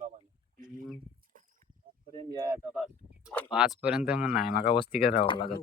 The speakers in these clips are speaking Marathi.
बाबा आजपर्यंत मग नाही माका वस्ती करत राहावं लागत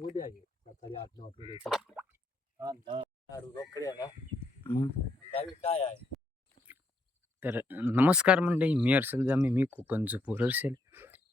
तर नमस्कार मंडळी मी हर्षल जामे मी कोकणचं पोर हर्षल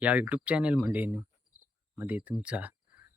या यूट्यूब चॅनल मंडळीनं मध्ये तुमचा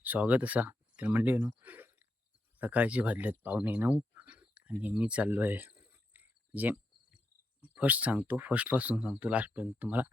स्वागत असा. तर मंडळीनं सकाळचे वाजलेत पावणे नऊ आणि मी चाललो आहे जे फर्स्ट सांगतो. फर्स्टपासून सांगतो. लास्टपर्यंत तुम्हाला.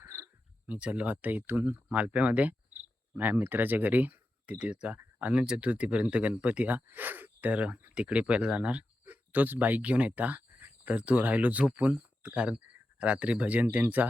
मी चाललो आता इथून मालप्यामध्ये. माझ्या मित्राच्या घरी. तिथेचा अनंत चतुर्थीपर्यंत गणपती हा. तर तिकडे पहिला जाणार. तोच बाईक घेऊन येता. तर तो राहिलो झोपून. कारण रात्री भजन त्यांचा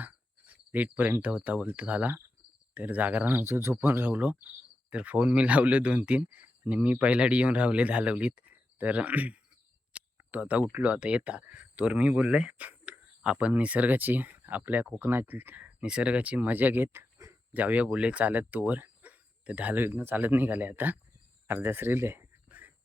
लेटपर्यंत होता बोलतो झाला. तर जागरणाचं झोपून राहिलो. तर फोन मी लावले दोन तीन आणि मी पहिल्याडी येऊन रावले धालवलीत. तर तो आता उठलो आता येता. तर मी बोलले आपण निसर्गाची आपल्या कोकणात निसर्गाची मजा घेत जाऊया बोलले चालत तोवर. तर धालवीतनं चालत निघाले आता. अर्ध्या श्रील आहे.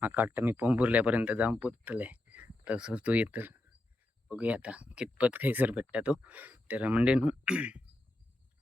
माका वाटतं मी पोंबुर्ल्यापर्यंत जाऊन पोचतले तसं तो येतं बघूया आता कितपत खैसर भेटता तो. तर म्हणजे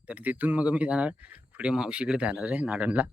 तर तिथून मग मी जाणार. पुढे मावशीकडे जाणार आहे नाडणला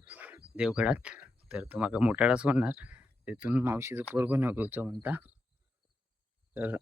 देवगडात. तर तो माका मोठाडा सोडणार. तिथून मावशीचं पोरगो नव्हतं म्हणता. तर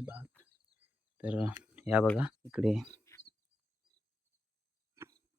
बाग तर या बघा इकडे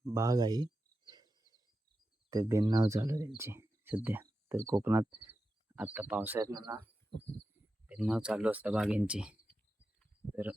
बाग आहे. तर बेननाव चालू आहे त्यांची सध्या. तर कोकणात आत्ता पावसाळ्यात म्हणा बेननाव चालू असतं बागेंची. तर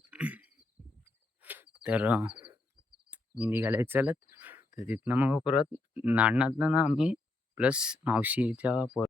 तर मी निघालाय चालत. तर तिथनं मग परत नाडनातनं ना आम्ही प्लस मावशीच्या पोर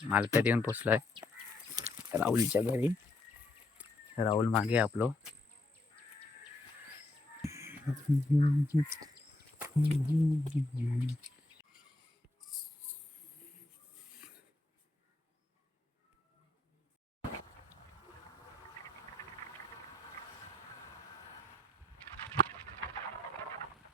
मालप्यात येऊन आहे राहुलच्या घरी. राहुल मागे आपलो.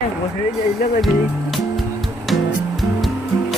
वसळी जायला कधी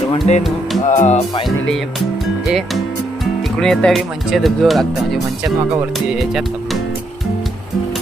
म्हणजे फायनली म्हणजे तिकडून येता की मंचे धबधबा लागतं म्हणजे मंचात माका वरती याच्यात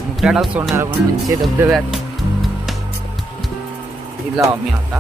मुकटाडाच सोडणार पण मंचे धबधब्यात. दिला आम्ही आता.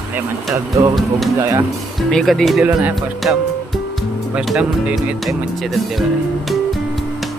नाही मंचात धबधबा बघून जाऊया. मी कधी इलेलो नाही फर्स्ट टाइम फर्स्ट टाइम म्हणजे येते मंचे धबधब्याला.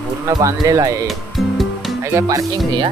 पूर्ण बांधलेलं आहे. काय काय पार्किंग आहे या?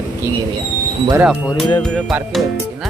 पार्किंग एरिया बरं फोर व्हीलर बिलर पार्किंग होती ना?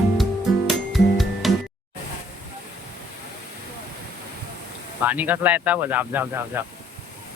पाणी कसला येता? बघ झाप झाप झाप झाप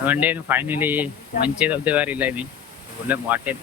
म्हणजे फायनली मंचे धबधब्यावर इलाय मी. बोलले वाटेत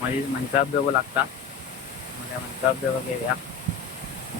माझी मंचा धबधबा लागता म्हणजे मंचा धबधबा घेऊया.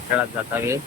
खेळात जाता वेळ.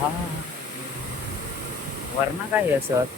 हा. वरना काय असत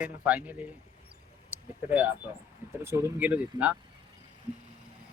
फायनली मित्र आपण मित्र सोडून गेलो तिथना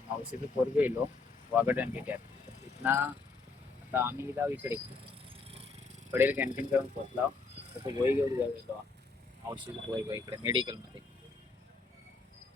मावशीचं पोर गेलो वागड गेल्यात तिथना आता आम्ही गेलो इकडे पडेल कॅन्टीन करून पोहोचलो तसं वय घेऊन जाऊ गेलो मावशीचं वय वय इकडे मेडिकलमध्ये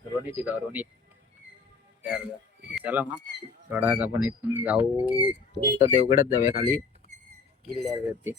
रोनी तिथं रोनी तर चला मग थोडा वेळात आपण इथून जाऊ तर देवगडात जाऊया खाली किल्ल्यावरती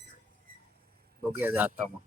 बघूया जाता मग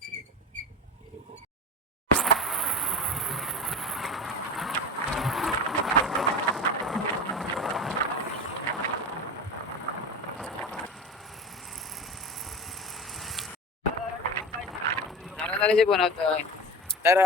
जे बनवतोय. तर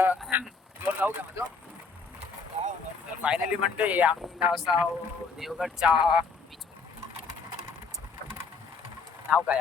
तुला नाव काय म्हणतो तर फायनली म्हणतोय आम्ही नाव साव देवगडच्या वर. नाव काय?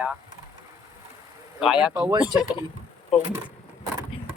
काया पवन चक्री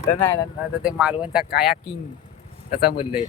तर नाही तर ते मालवणचा काया किंग तसा बोललोय.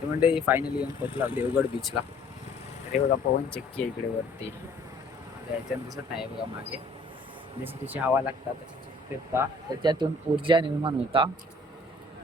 ते म्हणते फायनली येऊन पोचला देवगड बीचला अरे बघा पवन चक्की आहे इकडे वरती. याच्यात दिसत नाही बघा मागे. जशी त्याची हवा लागतात तशी फिरता. त्याच्यातून ऊर्जा निर्माण होता.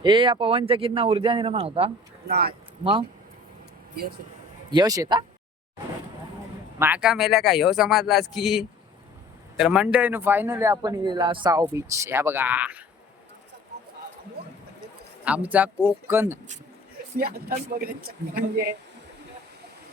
ए या पवनच्या कितना ऊर्जा निर्माण होता. मग? यश येता. माका मेल्या का? ह्यो समजलास की. तर मंडळीनं फायनली आपण गेला साव बीच या बघा. आमचा कोकण.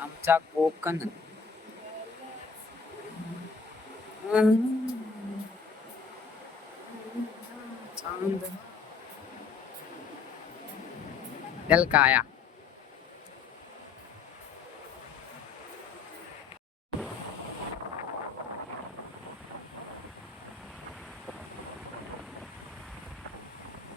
आमचा कोकण. del kaya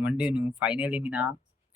म्हणजे फायनली मी ना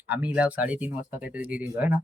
आम्ही हिला साडेतीन वाजता काहीतरी दिली आहे ना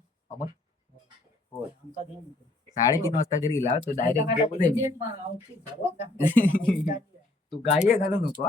होय. साडेतीन वाजता घरी गेला तो डायरेक्ट तू गाय घालू नको.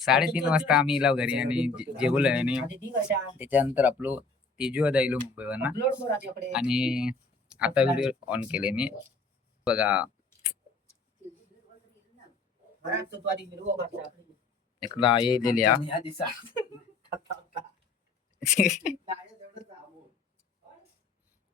साडेतीन वाजता आम्ही इलाव घरी आणि जे- जेवलोय आणि त्याच्यानंतर आपलं तेजू जायलो मुंबईवर ना आणि आता व्हिडिओ ऑन केले मी. बघा. इकडं येलेली.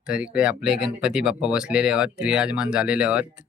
तर इकडे आपले गणपती बाप्पा बसलेले आहोत विराजमान झालेले आहोत.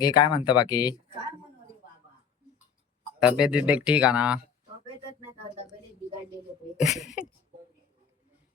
हे काय म्हणतं बाकी? तब्येत बिब्येत ठीक आहे ना?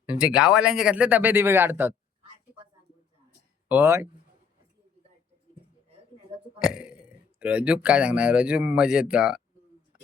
तुमचे गाववाल्यांचे कसले तब्येती बिघाडतात? होय? रजू काय सांगणार? रजू मजेत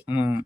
का हम्म.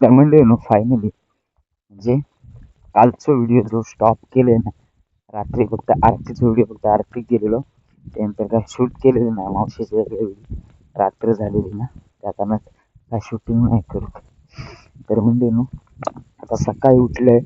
तर म्हणले ना फायनली म्हणजे कालचा व्हिडिओ जो स्टॉप केले ना रात्री फक्त आरतीचा व्हिडिओ फक्त आरती केलेलो. त्यानंतर काय शूट केलेलं नाही मावशीचे वेगळे व्हिडिओ रात्र झालेली ना त्या कारणात काय शूटिंग नाही करत. तर म्हणजे नो आता सकाळी उठलंय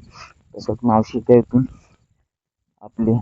तसंच मावशीच्या इथून आपले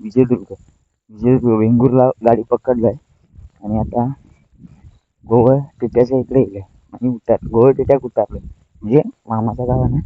विजयदुर्ग विजयदुर्ग वेंगुर्ला गाडी पकडलाय. आणि आता गोवा टिट्याच्या इकडे येईल आणि उतार गोवा टिट्याक उतारलं म्हणजे मामाच्या गावानं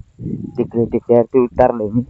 तिकडे टिट्यावरती आहे मी.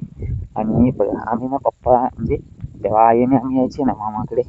आणि आम्ही ना पप्पा म्हणजे तेव्हा आईने आम्ही यायचे ना मामाकडे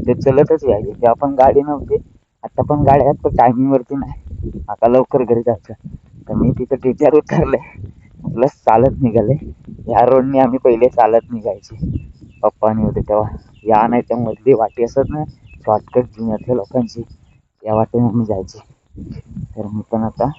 ते चलतच यायचे. तेव्हा पण गाडी नव्हती आता पण गाड्या आहेत पण टायमिंगवरती नाही. आता लवकर घरी जायचं. तर मी तिथं टिट्यावर उतरले. प्लस चालत निघाले. या रोडने आम्ही पहिले चालत निघायचे. पप्पानी होते तेव्हा. या नाही त्या मधली वाटी असत ना शॉर्टकट जुन्यातल्या लोकांची या वाटेने आम्ही जायचे. तर मी पण आता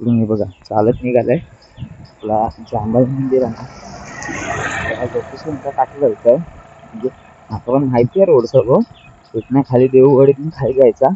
इकडून हे बघा चालत निघालंय. आपला जांबाई मंदिर आहे टाकलं होतं. म्हणजे आता पण माहिती आहे रोड सगळं. इथनं खाली देऊगडीतून खाली जायचा.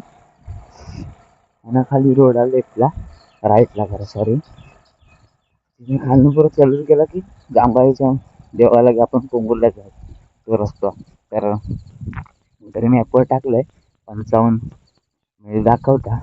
आणि खाली रोड आला लेफ्टला राईटला करा सॉरी तिथे खालनं परत चालत गेला की जांभळीच्या देवाला की आपण कोंगुरला जायचं तो रस्ता. तर तरी मी ॲपवर टाकलं आहे पंचावन्न. म्हणजे दाखवता.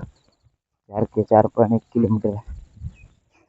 चार ते चार पॉईंट एक किलोमीटर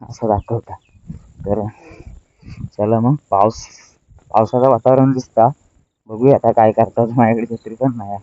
असं दाखवता. तर चला मग पाऊस पावसाचं वातावरण दिसता. बघूया आता काय करतात माझ्याकडे छत्री पण नाही आहे.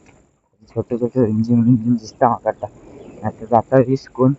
छोटे छोटे रिमझिम रिमझिम दिसता माकडता आता. जाता वीस कोण?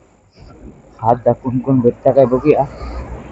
हात दाखवून कोण भेटता काय बघूया.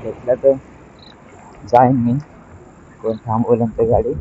भेटला तर जाईन मी. कोण थांबवलं तर गाडी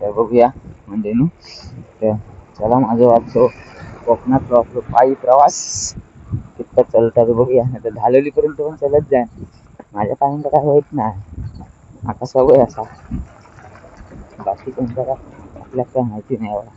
तर बघूया म्हणजे नु तर चला माझं वाटतो कोकणात आपलं पायी प्रवास. तर चलता तर बघूया. नाही तर धालोलीपर्यंत पण चलत जाईन माझ्या पायांना काय होत नाही. आता सवय असा. बाकी कोणत्या काय? आपल्याला काय माहिती नाही एवढा.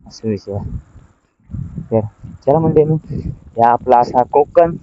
असं विषय. तर चला म्हणजे मी या आपला असा कोकण.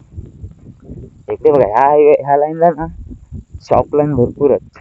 इकडे बघा ह्या हायवे ह्या लाईनला ना शॉप लाईन भरपूर आहेत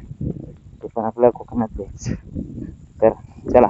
ते पण आपल्या कोकणात तर चला.